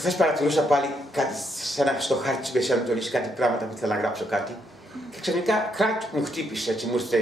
Προχθέ παρατηρούσα πάλι κάτι σαν να στο χάρτη της Μέση Ανατολή, κάτι πράγματα που ήθελα να γράψω κάτι. Και ξαφνικά κράτ μου χτύπησε, έτσι μου ήρθε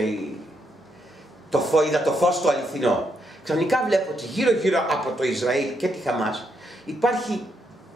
το φω, είδα το φως το αληθινό. Ξαφνικά βλέπω ότι γύρω-γύρω από το Ισραήλ και τη Χαμάς υπάρχει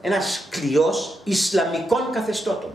ένας κλειός Ισλαμικών καθεστώτων.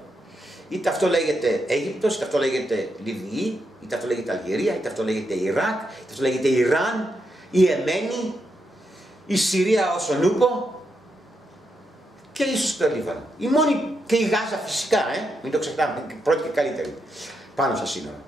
Είτε αυτό λέγεται Αίγυπτος, είτε αυτό λέγεται Λιβύη, είτε αυτό λέγεται Αλγερία, είτε αυτό λέγεται Ιράκ, είτε αυτό λέγεται Ιράν, η Εμένη, η Συρία ως ο Νούπο και ίσως το Λίβανο. Η μόνη και η Γάζα φυσικά, ε, μην το ξεχνάμε, πρώτη και καλύτερη πάνω στα σύνορα.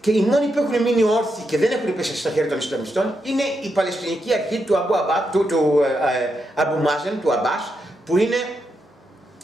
Και οι μόνοι που έχουν μείνει όρθιοι και δεν έχουν πέσει στα χέρια των Ισλαμιστών είναι η Παλαιστινική αρχή του Αμπού, Αμπά, του, του ε, ε, Αμπού Μάζεν, του Αμπάς, που είναι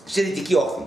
στη δυτική όχθη.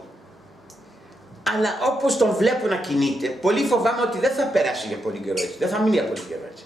Αλλά όπως τον βλέπω να κινείται, πολύ φοβάμαι ότι δεν θα περάσει για πολύ καιρό έτσι. Δεν θα μείνει για πολύ καιρό έτσι.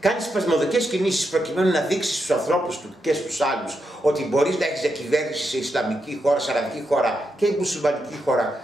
Κάνεις σπασμωδικές κινήσεις προκειμένου να δείξεις στους ανθρώπους του και στους άλλους ότι μπορείς να έχεις διακυβέρνηση σε Ισλαμική χώρα, σε Αραβική χώρα και μουσουλμανική χώρα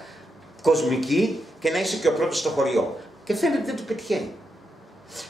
κοσμική και να είσαι και ο πρώτος στο χωριό. Και φαίνεται ότι δεν το πετυχαίνει.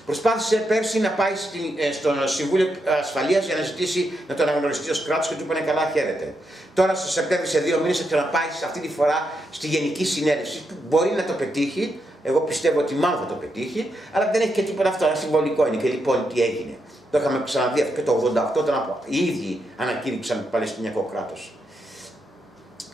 Προσπάθησε πέρσι να πάει στη, ε, στο Συμβούλιο Ασφαλείας για να ζητήσει να τον αναγνωριστεί ως κράτος και του είπανε καλά, χαίρετε. Τώρα στο Σεπτέμβριο σε δύο μήνες θα ξαναπάει αυτή τη φορά στη Γενική Συνέλευση που μπορεί να το πετύχει. Εγώ πιστεύω ότι μάλλον θα το πετύχει, αλλά δεν έχει και τίποτα αυτό. Ένα συμβολικό είναι. Και λοιπόν τι έγινε; Το είχαμε ξαναδεί αυτό και το 88 όταν οι ίδιοι ανακήρυξαν το Παλαιστινιακό κράτος.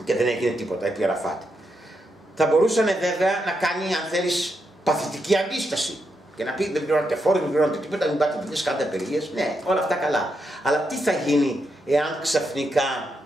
Και δεν έγινε τίποτα επί Αραφάτ. Θα μπορούσαν βέβαια να κάνει, αν θέλεις, παθητική αντίσταση και να πει δεν πληρώνετε φόρος, δεν πληρώνετε τίποτα, μην πάτε δουλειέ, κάντε απεργίε. Ναι, όλα αυτά καλά. Αλλά τι θα γίνει εάν ξαφνικά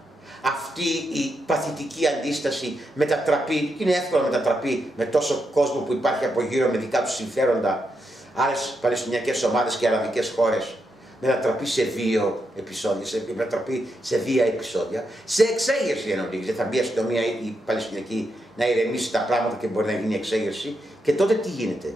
αυτή η παθητική αντίσταση μετατραπεί, είναι εύκολο να μετατραπεί με τόσο κόσμο που υπάρχει από γύρω με δικά τους συμφέροντα, άλλες Παλαιστινιακές ομάδες και αραβικές χώρες, μετατραπεί σε δύο επεισόδια, σε, μετατραπεί σε βία επεισόδια, σε εξέγερση εννοείται. Δεν θα μπει η αστυνομία ή η Παλαιστινιακή να ηρεμήσει τα πράγματα και μπορεί να γίνει εξέγερση. Και τότε τι γίνεται;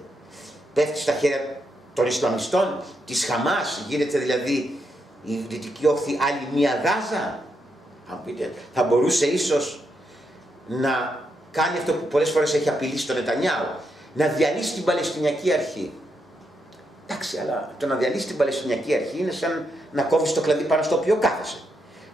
Πέφτει στα χέρια των Ισλαμιστών, της Χαμάς, γίνεται δηλαδή η Δυτική Όχθη άλλη μία Γάζα; Αν πείτε, θα μπορούσε ίσως να κάνει αυτό που πολλές φορές έχει απειλήσει τον Νετανιάου, να διαλύσει την Παλαιστινιακή Αρχή. Εντάξει, αλλά το να διαλύσει την Παλαιστινιακή Αρχή είναι σαν να κόβεις το κλαδί πάνω στο οποίο κάθεσαι.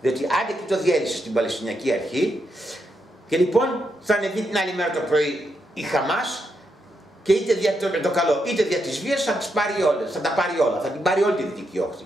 Διότι άντε και το διέλυσες στην Παλαιστινιακή Αρχή, και λοιπόν θα ανεβεί την άλλη μέρα το πρωί η Χαμάς και είτε δια το, το καλό είτε δια της βίας θα τις πάρει όλες, θα τα πάρει όλα, θα την πάρει όλη τη δυτική όχθη.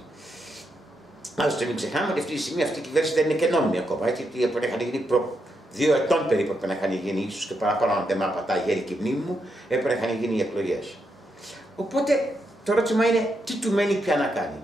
Άλλωστε μην ξεχνάμε ότι αυτή τη στιγμή αυτή η κυβέρνηση δεν είναι και νόμιμη ακόμα, έτσι, γιατί έπρεπε να γίνει προ δύο ετών περίπου έπρεπε να είχαν γίνει, ίσως και παραπάνω αν δεν με απατάει η και μνήμη μου, έπρεπε να είχαν γίνει οι εκλογές. Οπότε το ερώτημα είναι τι του μένει πια να κάνει;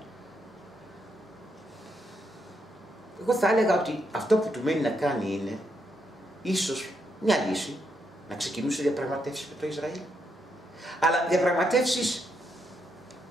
Εγώ θα έλεγα ότι αυτό που του μένει να κάνει είναι ίσως μια λύση να ξεκινούσε διαπραγματεύσεις με το Ισραήλ αλλά διαπραγματεύσεις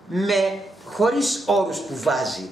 με, χωρίς όρους που βάζει.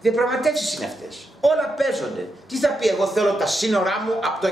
Διαπραγματεύσεις είναι αυτές. Όλα παίζονται. Τι θα πει, εγώ θέλω τα σύνορά μου από το 67.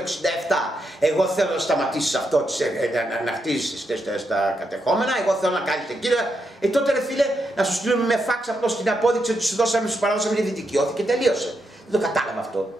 Εγώ θέλω να σταματήσεις αυτό, ε, ε, να, να χτίσεις στα κατεχόμενα. Εγώ θέλω να κάνεις εκείνο. Ε, τότε ρε φίλε, να σου στείλουμε με φάξ απλώς την απόδειξη ότι σου δώσαμε, σου παράδοσαμε τη δυτική όθη και τελείωσε. Δεν το κατάλαβα αυτό.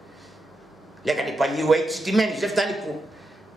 Λέγανε οι παλιοί έτσι τι μένεις, δεν φτάνει που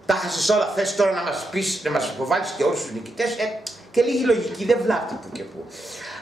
τα χάσεις όλα, θες τώρα να μας πεις, να μας υποβάλεις και όλους τους νικητές. Ε, και λίγη λογική δεν βλάπτει που και που.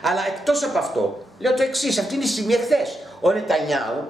Αλλά εκτός από αυτό, λέω το εξής: Αυτή είναι η στιγμή εχθέ. Ο Νετανιάου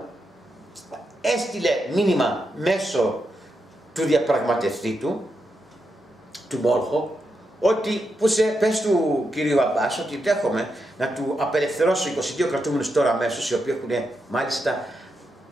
έστειλε μήνυμα μέσω του διαπραγματευτή του, του Μόρχο, ότι που σε πες του κυρίου Αμπάς ότι δέχομαι να του απελευθερώσω 22 κρατούμενους τώρα αμέσως οι οποίοι έχουν μάλιστα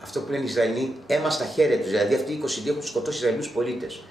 αυτό που λένε οι Ισραηλοί, αίμα στα χέρια τους. Δηλαδή αυτοί οι 22 έχουν σκοτώσει Ισραηλινού πολίτες.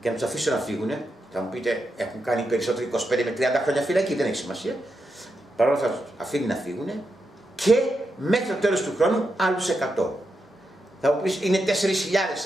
Και να τους αφήσω να φύγουν, θα μου πείτε, έχουν κάνει περισσότερο 25 με 30 χρόνια φυλακή, δεν έχει σημασία. Παρ' όλα θα του αφήνει να φύγουν και μέχρι το τέλος του χρόνου άλλους 100. Θα μου πεις, είναι 4.000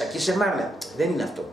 εκεί σε Μάρνε; Δεν είναι αυτό.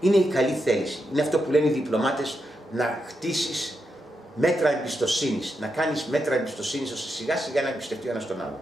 Είναι η καλή θέληση. Είναι αυτό που λένε οι διπλωμάτες να χτίσεις μέτρα εμπιστοσύνης. Να κάνεις μέτρα εμπιστοσύνης ώστε σιγά σιγά να εμπιστευτεί ο ένας τον άλλο.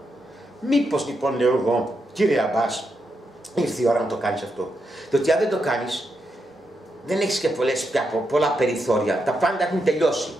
Μήπως λοιπόν λέω εγώ, κύριε Αμπάς, ήρθε η ώρα να το κάνεις αυτό. Διότι αν δεν το κάνεις, δεν έχεις και πολλές, πια, πολλά περιθώρια. Τα πάντα έχουν τελειώσει.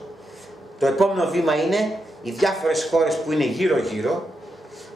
Το επόμενο βήμα είναι οι διάφορες χώρες που είναι γύρω-γύρω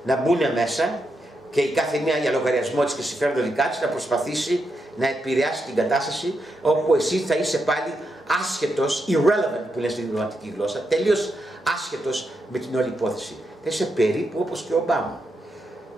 να μπουν μέσα και η κάθε μία για λογαριασμό της και συμφέροντα δικά της να προσπαθήσει να επηρεάσει την κατάσταση όπου εσύ θα είσαι πάλι άσχετος, irrelevant που λένε στη διπλωματική γλώσσα, τελείως άσχετος με την όλη υπόθεση. Θα είσαι περίπου όπως και ο Ομπάμα.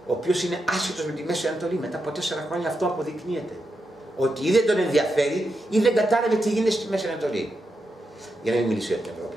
ο οποίος είναι άσχετος με τη Μέση Ανατολή, μετά από τέσσερα χρόνια αυτό αποδεικνύεται. Ότι ή δεν τον ενδιαφέρει ή δεν κατάλαβε τι γίνεται στη Μέση Ανατολή. Για να μην μιλήσω για την Ευρώπη.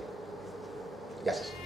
Gracias.